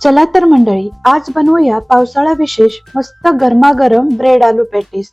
चला तर मंडळी आज बनवूया पावसाळा विशेष मस्त गरमागरम ब्रेड आलू पॅटीस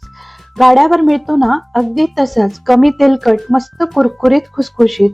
गाड्यावर मिळतो ना अगदी तसाच कमी तेलकट मस्त कुरकुरीत खुसखुशीत.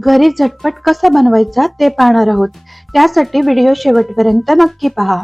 घरी झटपट कसा बनवायचा ते पाहणार आहोत. त्यासाठी व्हिडिओ शेवटपर्यंत नक्की पहा.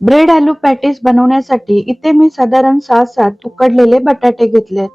ब्रेड आलू पॅटीस बनवण्यासाठी इथे मी साधारण सहा सात उकडलेले बटाटे घेतलेत.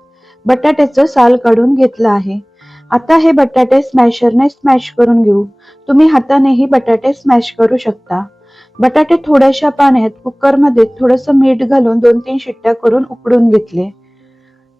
बटाट्याचं साल काढून घेतलं आहे. आता हे बटाटे स्मॅशरने स्मॅश करून घेऊ. तुम्ही हातानेही बटाटे स्मॅश करू शकता. बटाटे थोड्याशा पाण्यात कुकरमध्ये थोडस मीठ घालून दोन तीन शिट्ट्या करून उकडून घेतले.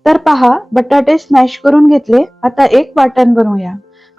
तर पहा बटाटे स्मॅश करून घेतले. आता एक वाटण बनवूया.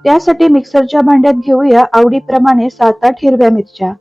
त्यासाठी मिक्सरच्या भांड्यात घेऊया आवडीप्रमाणे सात आठ हिरव्या मिरच्या.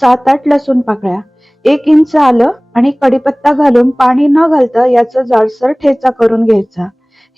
सात आठ लसूण पाकळ्या. एक इंच आलं आणि कडीपत्ता घालून पाणी न घालता याचा जाडसर ठेचा करून घ्यायचा.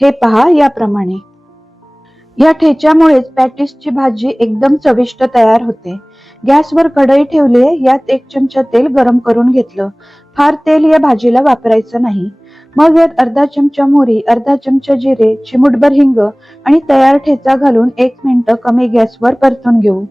हे पहा याप्रमाणे. या ठेच्यामुळेच पॅटिसची भाजी एकदम चविष्ट तयार होते. गॅसवर कढई ठेवली यात एक चमचा तेल गरम करून घेतलं. फार तेल या भाजीला वापरायचं नाही. मग यात अर्धा चमचा मोहरी अर्धा चमचा जिरे चिमुटभर हिंग आणि तयार ठेचा घालून एक मिनिट कमी गॅसवर परतून घेऊ.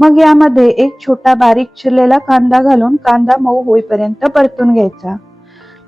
मग यामध्ये एक छोटा बारीक चिरलेला कांदा घालून कांदा मऊ होईपर्यंत परतून घ्यायचा.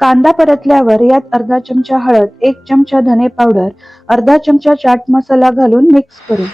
कांदा परतल्यावर यात अर्धा चमचा हळद एक चमचा धने पावडर अर्धा चमचा चाट मसाला घालून मिक्स करू.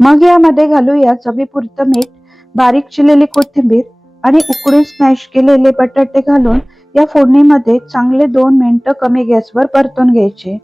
मग यामध्ये घालूया चवीपुरतं मीठ बारीक चिरलेली कोथिंबीर आणि उकडून स्मॅश केलेले बटाटे घालून या फोडणीमध्ये चांगले दोन मिनिटं कमी गॅसवर परतून घ्यायचे.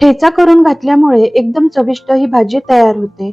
ठेचा करून घातल्यामुळे एकदम चविष्ट ही भाजी तयार होते.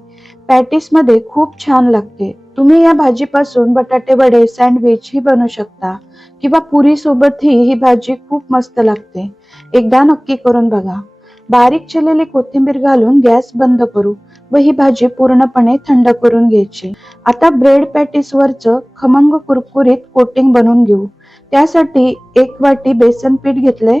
पॅटीसमध्ये खूप छान लागते. तुम्ही या भाजीपासून बटाटे वडे सँडविच ही बनवू शकता किंवा पुरी सोबतही ही भाजी खूप मस्त लागते. एकदा नक्की करून बघा. बारीक चिरलेली कोथिंबीर घालून गॅस बंद करू व ही भाजी पूर्णपणे थंड करून घ्यायची. आता ब्रेड पॅटीस वरच खमंग कुरकुरीत कोटिंग बनवून घेऊ. त्यासाठी एक वाटी बेसन पीठ घेतलंय.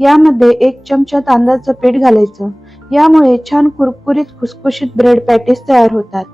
यामध्ये एक चमचा तांदळाचं पीठ घालायचं. यामुळे छान कुरकुरीत खुसखुशीत ब्रेड पॅटीस तयार होतात.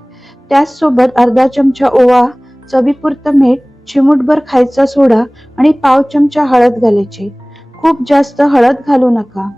त्याचसोबत अर्धा चमचा ओवा चवीपुरतं मीठ चिमूटभर खायचा सोडा आणि पाव चमचा हळद घालायची. खूप जास्त हळद घालू नका.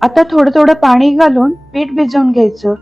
आता थोडं थोडं पाणी घालून पीठ भिजवून घ्यायचं.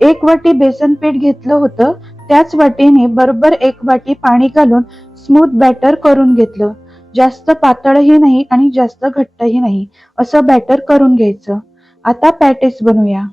एक वाटी बेसन पीठ घेतलं होतं त्याच वाटीने बरोबर एक वाटी पाणी घालून स्मूथ बॅटर करून घेतलं. जास्त पातळही नाही आणि जास्त घट्टही नाही. असं बॅटर करून घ्यायचं. आता पॅटीस बनवूया.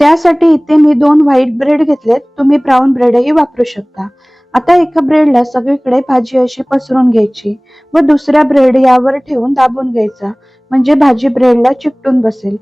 त्यासाठी इथे मी दोन व्हाईट ब्रेड घेतलेत. तुम्ही ब्राऊन ब्रेडही वापरू शकता. आता एका ब्रेडला सगळीकडे भाजी अशी पसरून घ्यायची व दुसऱ्या ब्रेड यावर ठेवून दाबून घ्यायचा. म्हणजे भाजी ब्रेडला चिकटून बसेल.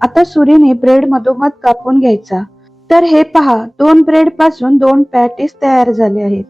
आता सुरीने ब्रेड मधोमध कापून घ्यायचा. तर हे पहा दोन ब्रेडपासून दोन पॅटीस तयार झाले आहेत.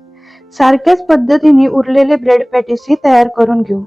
सारख्याच पद्धतीने उरलेले ब्रेड पॅटीसही तयार करून घेऊ.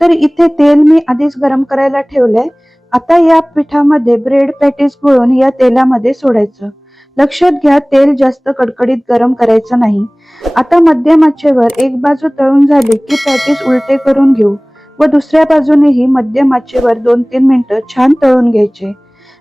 तर इथे तेल मी आधीच गरम करायला ठेवलंय. आता या पिठामध्ये ब्रेड पॅटीस घोळून या तेलामध्ये सोडायचं. लक्षात घ्या तेल जास्त कडकडीत गरम करायचं नाही. आता मध्यम आचेवर एक बाजू तळून झाली की पॅटीस उलटे करून घेऊ व दुसऱ्या बाजूनेही मध्यम आचेवर दोन तीन मिनिटं छान तळून घ्यायचे.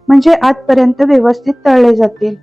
म्हणजे आतपर्यंत व्यवस्थित तळले जातील.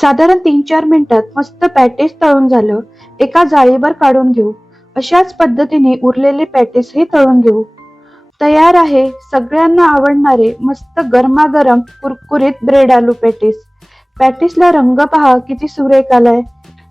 साधारण तीन चार मिनिटात मस्त पॅटीस तळून झालं. एका जाळीवर काढून घेऊ. अशाच पद्धतीने उरलेले पॅटीसही तळून घेऊ. तयार आहे सगळ्यांना आवडणारे मस्त गरमागरम कुरकुरीत ब्रेड आलू पॅटीस. पॅटीसला रंग पहा किती सुरेख आलाय.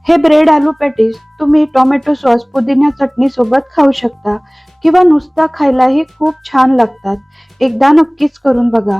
हे ब्रेड आलू पॅटीस तुम्ही टोमॅटो सॉस पुदिना चटणी सोबत खाऊ शकता किंवा नुसता खायलाही खूप छान लागतात. एकदा नक्कीच करून बघा.